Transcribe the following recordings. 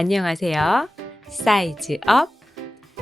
안녕하세요. 사이즈 업,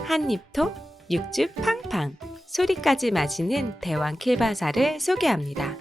한입톡, 육즙 팡팡, 소리까지 마시는 대왕 킬바사를 소개합니다.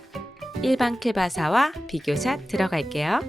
일반 킬바사와 비교샷 들어갈게요.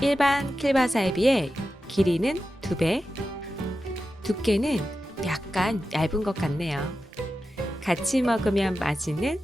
일반 킬바사에 비해 길이는 2배, 두께는 약간 얇은 것 같네요. 같이 먹으면 맛있는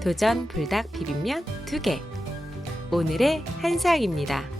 도전 불닭 비빔면 2개. 오늘의 한상입니다.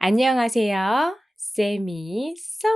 안녕하세요. 세미송.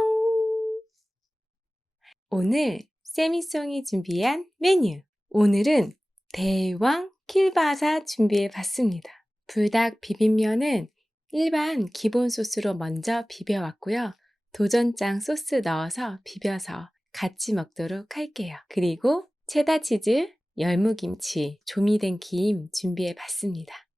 오늘 세미송이 준비한 메뉴. 오늘은 대왕 킬바사 준비해 봤습니다. 불닭 비빔면은 일반 기본 소스로 먼저 비벼왔고요. 도전장 소스 넣어서 비벼서 같이 먹도록 할게요. 그리고 체다 치즈, 열무김치, 조미된 김 준비해 봤습니다.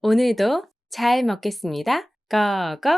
오늘도 잘 먹겠습니다. 고고!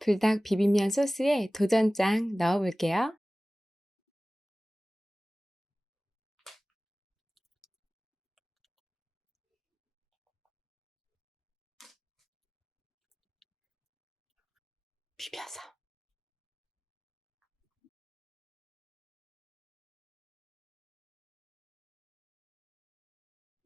불닭 비빔면 소스에 도전장 넣어볼게요. 비벼서.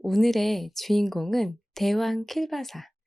오늘의 주인공은 대왕 킬바사.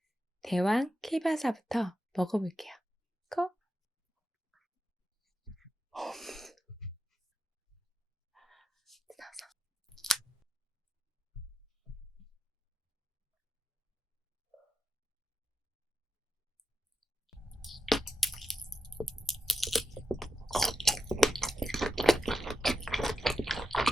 대왕 케바사부터 먹어볼게요. 코.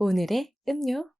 오늘의 음료.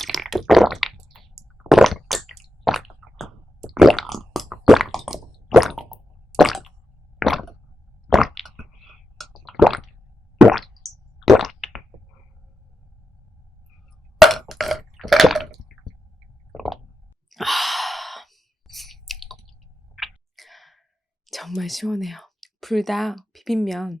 정말 시원해요. 불닭 비빔면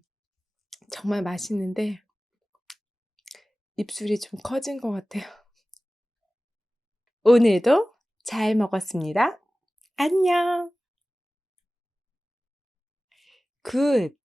정말 맛있는데 입술이 좀 커진 것 같아요. 오늘도 잘 먹었습니다. 안녕. 굿.